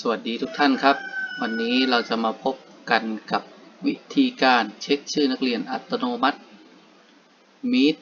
สวัสดีทุกท่านครับ วันนี้เราจะมาพบกันกับวิธีการเช็คชื่อนักเรียนอัตโนมัติ Meet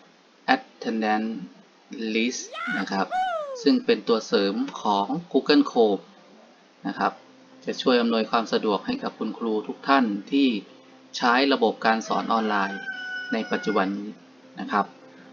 Attendance List นะครับ ซึ่งเป็นตัวเสริมของ Google Chrome นะครับ จะช่วยอำนวยความสะดวกให้กับคุณครูทุกท่านที่ใช้ระบบการสอนออนไลน์ในปัจจุบันนี้นะครับ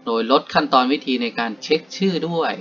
โดยลดขั้นตอนวิธีในการเช็คชื่อด้วย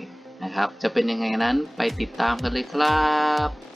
นะครับ จะเป็นยังไงนั้นไปติดตามกันเลยครับ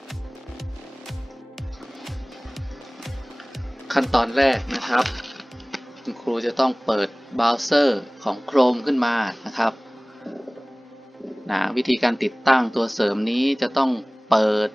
ขั้นตอนแรกนะครับ คุณครูจะต้องเปิดเบราว์เซอร์ของ Chrome ขึ้นมานะครับนะวิธีการติดตั้งตัวเสริมนี้จะต้องเปิด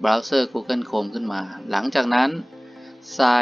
เบราว์เซอร์ Google Chrome ขึ้นมา หลังจากนั้นใส่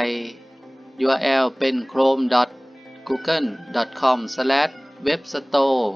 URL เป็น chrome.google.com/webstore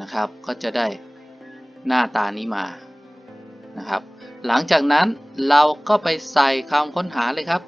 นะครับ ก็จะได้หน้าตานี้มานะครับ หลังจากนั้นเราก็ไปใส่คำค้นหาเลยครับ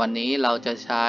วันนี้เราจะใช้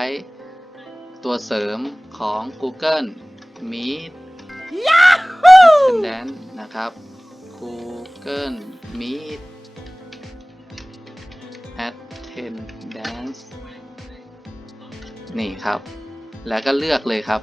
ตัวเสริมของ Google Meet Attendance นะครับ Google Meet Attendance นี่ครับ แล้วก็เลือกเลยครับ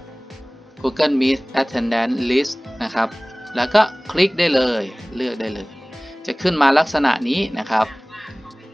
Google Meet Attendance List นะครับ แล้วก็คลิกได้เลย เลือกได้เลย จะขึ้นมาลักษณะนี้นะครับ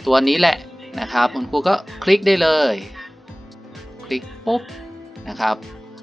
ตัวนี้แหละนะครับ คุณครูก็คลิกได้เลย คลิกปุ๊บนะครับ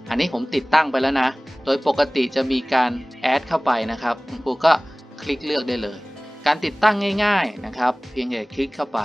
อันนี้ผมติดตั้งไปแล้วนะ โดยปกติจะมีการแอดเข้าไปนะครับ คุณครูก็คลิกเลือกได้เลย การติดตั้งง่าย ๆนะครับ เพียงแต่คลิกเข้าไป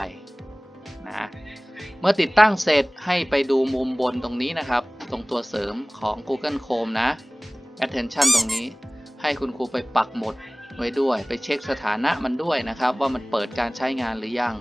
นะเมื่อติดตั้งเสร็จให้ไปดูมุมบนตรงนี้นะครับ ตรงตัวเสริมของ Google Chrome นะ attention ตรงนี้ให้คุณครูไปปักหมด ไว้ด้วย ไปเช็คสถานะมันด้วยนะครับ ว่ามันเปิดการใช้งานหรือยัง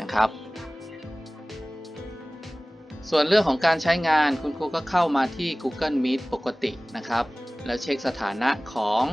นะครับ ส่วนเรื่องของการใช้งานคุณครูก็เข้ามาที่ Google Meet ปกตินะครับ แล้วเช็คสถานะของ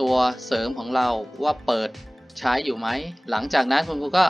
ตัวเสริมของเราว่าเปิดใช้อยู่ไหม หลังจากนั้นคุณครูก็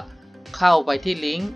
เข้าไปที่ลิงก์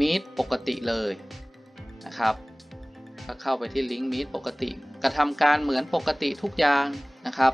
Meet ปกติเลยนะครับก็เข้าไปที่ลิงก์ Meet ปกติ กระทำการเหมือนปกติทุกอย่าง นะครับ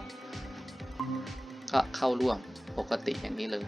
ก็เข้าร่วมปกติอย่างนี้เลย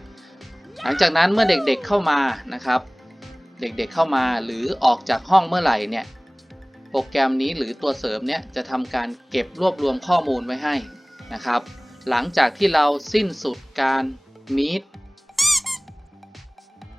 หลังจากนั้นเมื่อเด็กๆเข้ามานะครับ เด็กๆเข้ามาหรือออกจากห้องเมื่อไหร่เนี่ยโปรแกรมนี้หรือตัวเสริมเนี่ยจะทำการเก็บรวบรวมข้อมูลไว้ให้นะครับ หลังจากที่เราสิ้นสุดการ Meet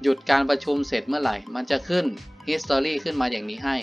หยุดการประชุมเสร็จเมื่อไหร่ มันจะขึ้น history ขึ้นมาอย่างนี้ให้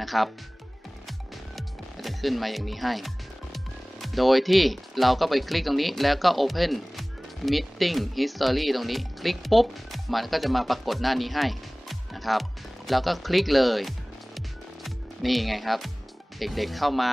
นะครับมันจะขึ้นมาอย่างนี้ให้ โดยที่เราก็ไปคลิกตรงนี้แล้วก็ open meeting history ตรงนี้ คลิกปุ๊บ มันก็จะมาปรากฏหน้านี้ให้นะครับ แล้วก็คลิกเลย นี่ไงครับ เด็กๆเข้ามา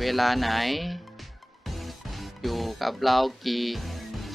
เวลาไหน อยู่กับเรากี่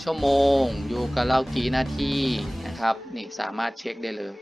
ชั่วโมง อยู่กับเรากี่นาทีนะครับ นี่สามารถเช็คได้เลย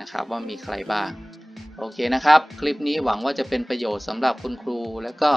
นะครับว่ามีใครบ้าง โอเคนะครับ คลิปนี้หวังว่าจะเป็นประโยชน์สำหรับคุณครู และก็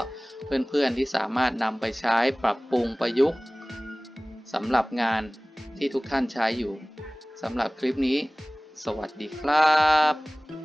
เพื่อนๆที่สามารถนำไปใช้ปรับปรุงประยุกต์สำหรับงานที่ทุกท่านใช้อยู่สำหรับคลิปนี้ สวัสดีครับ